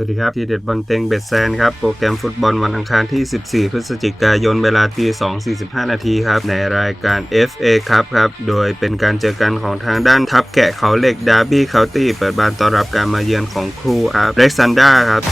วัสดีครับทีเด็ดบอลเต็งเบ็ดแซนครับโปรแกรมฟุตบอลวันอังคารที่ 14 พฤศจิกายนเวลาตี 2.45 นาทีครับในรายการ FA ครับครับโดยเป็นการเจอกันของทางด้านทัพแกะเขาเหล็กดาร์บี้เคาน์ตี้เปิดบ้านต้อนรับการมาเยือนของครูอาร์เร็กซันดาครับ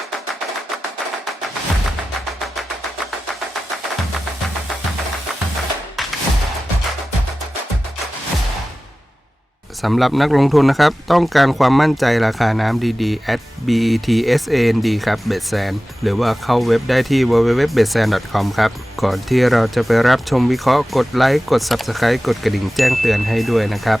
สำหรับนักลงทุนนะครับ ต้องการความมั่นใจราคาน้ำดีๆ at betsand ครับเบ s แซนหรือว่าเข้าเว็บได้ที่ www.betsan.com ครับ ก่อนที่เราจะไปรับชมวิเคราะห์กดไลค์กด Subscribe กดกระดิ่งแจ้งเตือนให้ด้วยนะครับ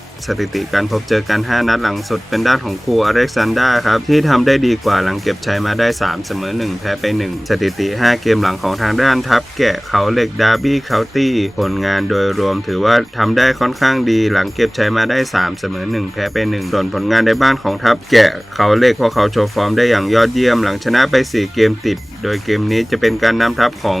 สถิติการพบเจอกัน 5 นัดหลังสุดเป็นด้านของครูอเล็กซานดราครับ ที่ทำได้ดีกว่าหลังเก็บชัยมาได้ 3 เสมอ 1 แพ้ไป 1 สถิติ 5 เกมหลังของทางด้านทัพแกะเขาเหล็กดาร์บี้เคาน์ตี้ผลงานโดยรวมถือว่าทำได้ค่อนข้างดีหลังเก็บชัยมาได้ 3 เสมอ 1 แพ้ไป 1 ส่วนผลงานในบ้านของทัพแกะเขาเหล็กพวกเขาโชว์ฟอร์มได้อย่างยอดเยี่ยมหลังชนะไป 4 เกมติด โดยเกมนี้จะเป็นการนำทัพของ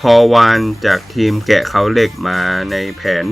พอวานจากทีมแกะเขาเหล็กมาในแผน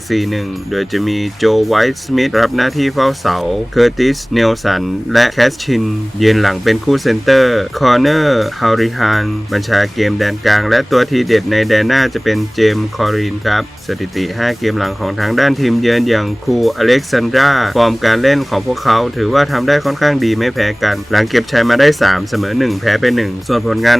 4-1-4-1 โดยจะมีโจไวท์สมิธรับหน้าที่เฝ้าเสา เคอร์ติส เนลสัน และแคสชิน ยืนหลังเป็นคู่เซนเตอร์ คอร์เนอร์ ฮาริฮาน บัญชาเกมแดนกลาง และตัวทีเด็ดในแดนหน้าจะเป็นเจมส์ คอรินครับ สถิติ 5 เกมหลังของทางด้านทีมเยือนอย่างครูอเล็กซานดราฟอร์มการเล่นของพวกเขาถือว่าทำได้ค่อนข้างดีไม่แพ้กัน หลังเก็บชัยมาได้ 3 เสมอ 1 แพ้ไป 1 ส่วนผลงาน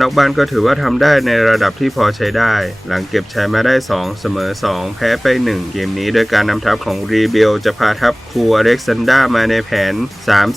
นอกบ้านก็ถือว่าทำได้ในระดับที่พอใช้ได้ หลังเก็บชัยมาได้ 2 เสมอ 2 แพ้ไป 1 เกมนี้โดยการนำทัพของรีเบลจะพาทัพครูอเล็กซานดรามาในแผน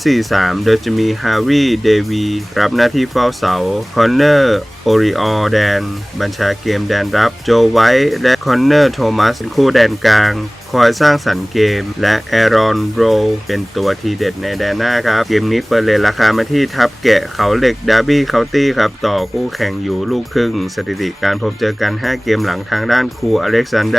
3-4-3 โดยจะมีฮาวิเดวีรับหน้าที่เฝ้าเสาคอนเนอร์โอริออแดน บัญชาเกมแดนรับ โจไวท์และคอนเนอร์โทมัสเป็นคู่แดนกลาง คอยสร้างสรรค์เกม และแอรอนโรเป็นตัวทีเด็ดในแดนหน้าครับ เกมนี้เปิดเลทราคามาที่ทับแกะเขาเหล็กดาร์บี้เคาน์ตี้ครับต่อคู่แข่งอยู่ลูกครึ่ง สถิติการพบเจอกัน 5 เกมหลังทางด้านครูอเล็กซานด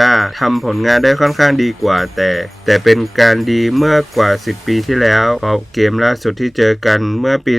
ราทำผลงานได้ค่อนข้างดีกว่าแต่ แต่เป็นการดีเมื่อกว่า 10 ปีที่แล้วเพราะเกมล่าสุดที่เจอกันเมื่อปี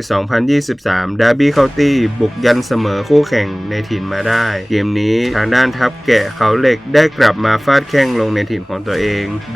2023 ดาร์บี้เคาน์ตี้บุกยันเสมอคู่แข่งในถิ่นมาได้ เกมนี้ทางด้านทัพแกะเขาเหล็กได้กลับมาฟาดแข้งลงในถิ่นของตัวเอง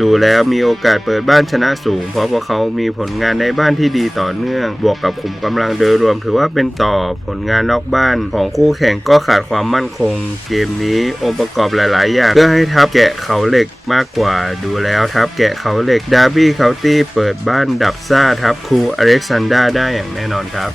ดูแล้วมีโอกาสเปิดบ้านชนะสูง เพราะพวกเขามีผลงานในบ้านที่ดีต่อเนื่อง บวกกับขุมกำลังโดยรวมถือว่าเป็นต่อผลงานนอกบ้านของคู่แข่งก็ขาดความมั่นคง เกมนี้องค์ประกอบหลาย ๆ อย่าง เพื่อให้ทัพแกะเขาเหล็กมากกว่า ดูแล้วทัพแกะเขาเหล็กดาร์บี้เคาน์ตี้เปิดบ้านดับซ่าทัพครูอเล็กซานดราได้อย่างแน่นอนครับ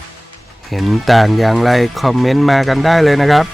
เห็นต่างอย่างไรคอมเมนต์มากันได้เลยนะครับ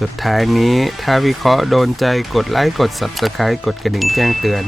สุดท้ายนี้ถ้าวิเคราะห์โดนใจกดไลค์กด Subscribe กดกระดิ่งแจ้งเตือน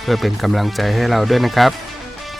เพื่อเป็นกำลังใจให้เราด้วยนะครับ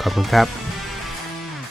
ขอบคุณครับ